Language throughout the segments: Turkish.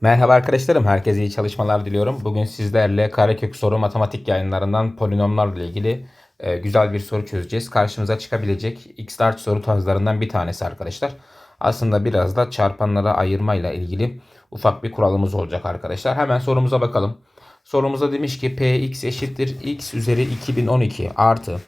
Merhaba arkadaşlarım, herkese iyi çalışmalar diliyorum. Bugün sizlerle karekök soru matematik yayınlarından polinomlarla ilgili e, güzel bir soru çözeceğiz. Karşımıza çıkabilecek X-large soru tarzlarından bir tanesi arkadaşlar. Aslında biraz da çarpanlara ayırmayla ilgili ufak bir kuralımız olacak arkadaşlar. Hemen sorumuza bakalım. Sorumuza demiş ki px eşittir x üzeri 2012 artı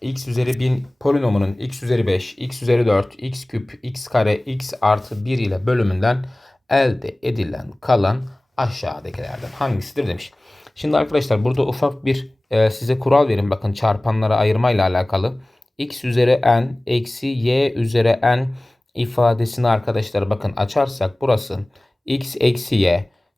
x üzeri 1000 polinomunun x üzeri 5, x üzeri 4, x küp, x kare, x artı 1 ile bölümünden elde edilen kalan aşağıdakilerden hangisidir demiş. Şimdi arkadaşlar burada ufak bir e, size kural verin. Bakın çarpanlara ayırmayla alakalı. x üzeri n eksi y üzeri n ifadesini arkadaşlar bakın açarsak burası x eksi y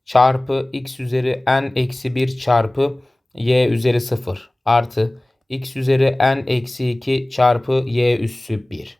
çarpı x üzeri n eksi 1 çarpı y üzeri 0 artı x üzeri n eksi 2 çarpı y üssü 1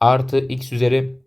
artı x üzeri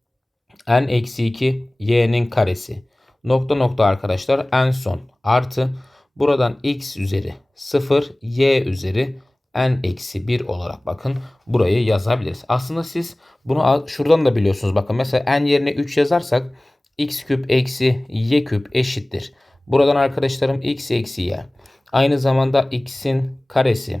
n eksi 2 y'nin karesi. Nokta nokta arkadaşlar en son artı buradan x üzeri 0 y üzeri n eksi 1 olarak bakın burayı yazabiliriz. Aslında siz bunu şuradan da biliyorsunuz. Bakın mesela n yerine 3 yazarsak x küp eksi y küp eşittir. Buradan arkadaşlarım x eksi y. Aynı zamanda x'in karesi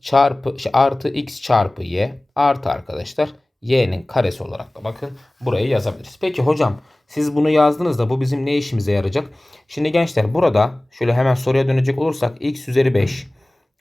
çarpı şey, artı x çarpı y artı arkadaşlar y'nin karesi olarak da bakın burayı yazabiliriz. Peki hocam siz bunu yazdınız bu bizim ne işimize yarayacak? Şimdi gençler burada şöyle hemen soruya dönecek olursak x üzeri 5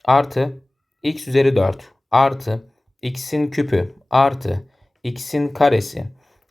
artı x üzeri 4 artı x'in küpü artı x'in karesi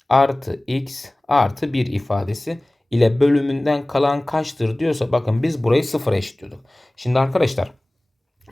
artı x artı 1 ifadesi ile bölümünden kalan kaçtır diyorsa bakın biz burayı sıfıra eşitliyorduk. Şimdi arkadaşlar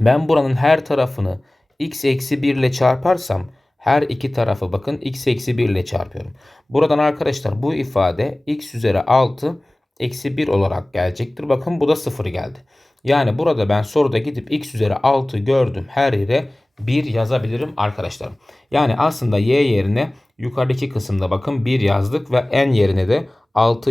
ben buranın her tarafını x eksi 1 ile çarparsam her iki tarafı bakın x eksi 1 ile çarpıyorum. Buradan arkadaşlar bu ifade x üzeri 6 eksi 1 olarak gelecektir. Bakın bu da 0 geldi. Yani burada ben soruda gidip x üzeri 6 gördüm. Her yere 1 yazabilirim arkadaşlarım. Yani aslında y yerine yukarıdaki kısımda bakın 1 yazdık ve n yerine de 6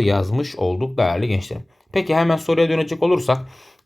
yazmış olduk değerli gençlerim. Peki hemen soruya dönecek olursak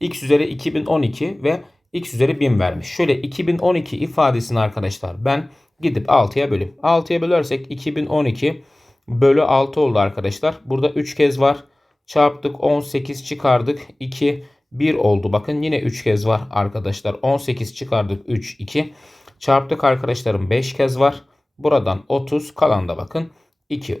x üzeri 2012 ve x üzeri 1000 vermiş. Şöyle 2012 ifadesini arkadaşlar ben Gidip 6'ya bölüm. 6'ya bölersek 2012 bölü 6 oldu arkadaşlar. Burada 3 kez var. Çarptık 18 çıkardık. 2 1 oldu. Bakın yine 3 kez var arkadaşlar. 18 çıkardık 3 2. Çarptık arkadaşlarım 5 kez var. Buradan 30 kalan da bakın 2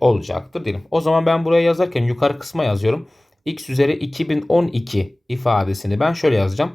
olacaktır diyelim. O zaman ben buraya yazarken yukarı kısma yazıyorum. x üzeri 2012 ifadesini ben şöyle yazacağım.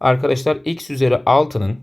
Arkadaşlar x üzeri 6'nın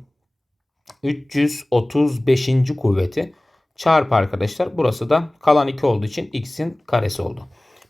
335. kuvveti çarpı arkadaşlar. Burası da kalan 2 olduğu için x'in karesi oldu.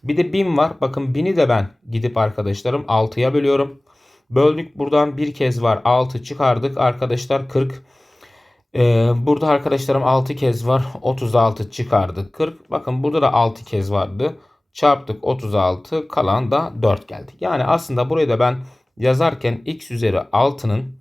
Bir de 1000 var. Bakın 1000'i de ben gidip arkadaşlarım 6'ya bölüyorum. Böldük buradan bir kez var. 6 çıkardık arkadaşlar 40. Ee, burada arkadaşlarım 6 kez var. 36 çıkardık 40. Bakın burada da 6 kez vardı. Çarptık 36 kalan da 4 geldi. Yani aslında burayı da ben yazarken x üzeri 6'nın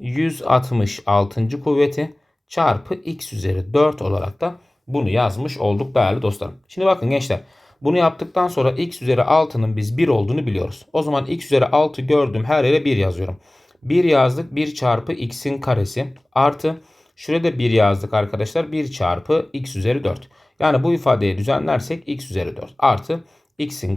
166. kuvveti çarpı x üzeri 4 olarak da bunu yazmış olduk değerli dostlarım. Şimdi bakın gençler bunu yaptıktan sonra x üzeri 6'nın biz 1 olduğunu biliyoruz. O zaman x üzeri 6 gördüm her yere 1 yazıyorum. 1 yazdık 1 çarpı x'in karesi artı şurada da 1 yazdık arkadaşlar 1 çarpı x üzeri 4. Yani bu ifadeyi düzenlersek x üzeri 4 artı x'in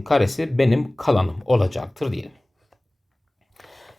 karesi benim kalanım olacaktır diyelim.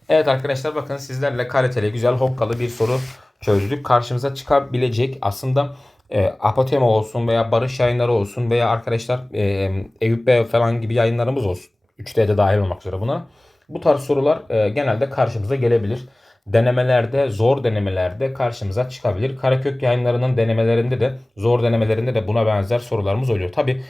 Evet arkadaşlar bakın sizlerle kaliteli güzel hokkalı bir soru çözdük. Karşımıza çıkabilecek aslında e, Apotema olsun veya Barış yayınları olsun veya arkadaşlar e, Eyüp Bey falan gibi yayınlarımız olsun. 3D'de dahil olmak üzere buna. Bu tarz sorular e, genelde karşımıza gelebilir. Denemelerde, zor denemelerde karşımıza çıkabilir. Karakök yayınlarının denemelerinde de, zor denemelerinde de buna benzer sorularımız oluyor. Tabi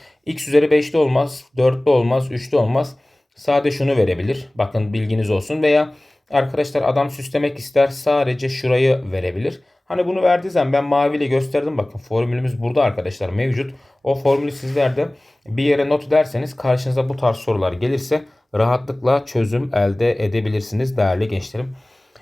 x üzeri 5'te olmaz, 4'te olmaz, 3'te olmaz. Sade şunu verebilir. Bakın bilginiz olsun veya arkadaşlar adam süslemek ister sadece şurayı verebilir. Hani bunu verdiği zaman ben maviyle gösterdim. Bakın formülümüz burada arkadaşlar mevcut. O formülü sizler de bir yere not ederseniz karşınıza bu tarz sorular gelirse rahatlıkla çözüm elde edebilirsiniz değerli gençlerim.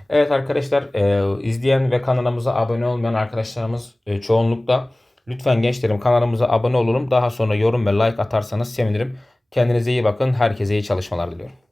Evet arkadaşlar e, izleyen ve kanalımıza abone olmayan arkadaşlarımız e, çoğunlukla lütfen gençlerim kanalımıza abone olun. Daha sonra yorum ve like atarsanız sevinirim. Kendinize iyi bakın. Herkese iyi çalışmalar diliyorum.